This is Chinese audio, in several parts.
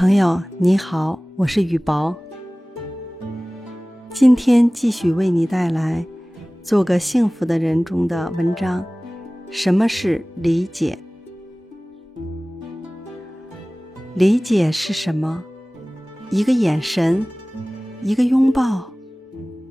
朋友你好，我是雨薄。今天继续为你带来《做个幸福的人》中的文章。什么是理解？理解是什么？一个眼神，一个拥抱，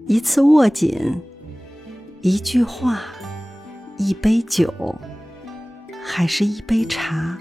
一次握紧，一句话，一杯酒，还是一杯茶？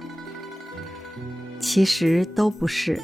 其实都不是。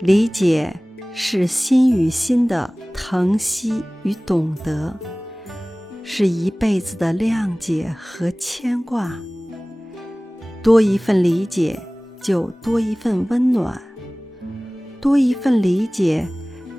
理解是心与心的疼惜与懂得，是一辈子的谅解和牵挂。多一份理解，就多一份温暖；多一份理解，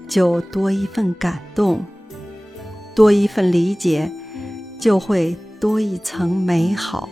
就多一份感动；多一份理解，就会多一层美好。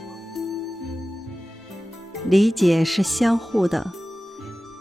理解是相互的，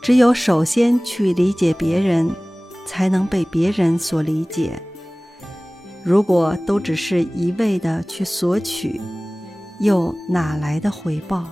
只有首先去理解别人，才能被别人所理解。如果都只是一味的去索取，又哪来的回报？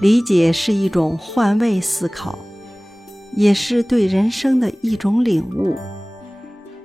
理解是一种换位思考，也是对人生的一种领悟。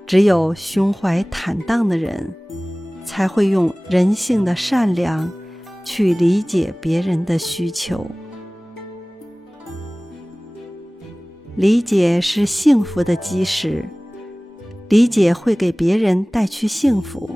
只有胸怀坦荡的人，才会用人性的善良。去理解别人的需求，理解是幸福的基石。理解会给别人带去幸福。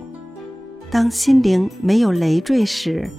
当心灵没有累赘时，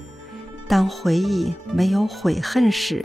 当回忆没有悔恨时，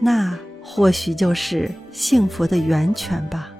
那或许就是幸福的源泉吧。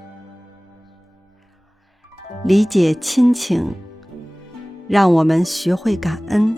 理解亲情，让我们学会感恩。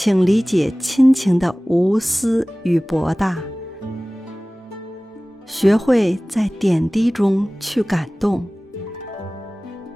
请理解亲情的无私与博大，学会在点滴中去感动，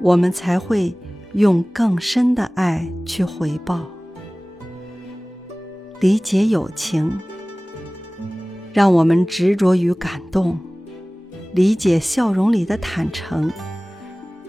我们才会用更深的爱去回报。理解友情，让我们执着于感动；理解笑容里的坦诚，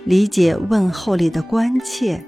理解问候里的关切。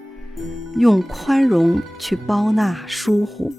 用宽容去包纳疏忽，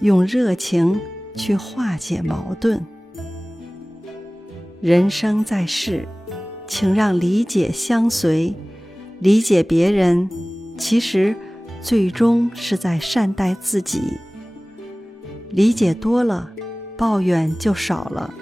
用热情去化解矛盾。人生在世，请让理解相随。理解别人，其实最终是在善待自己。理解多了，抱怨就少了，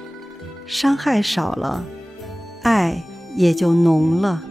伤害少了，爱也就浓了。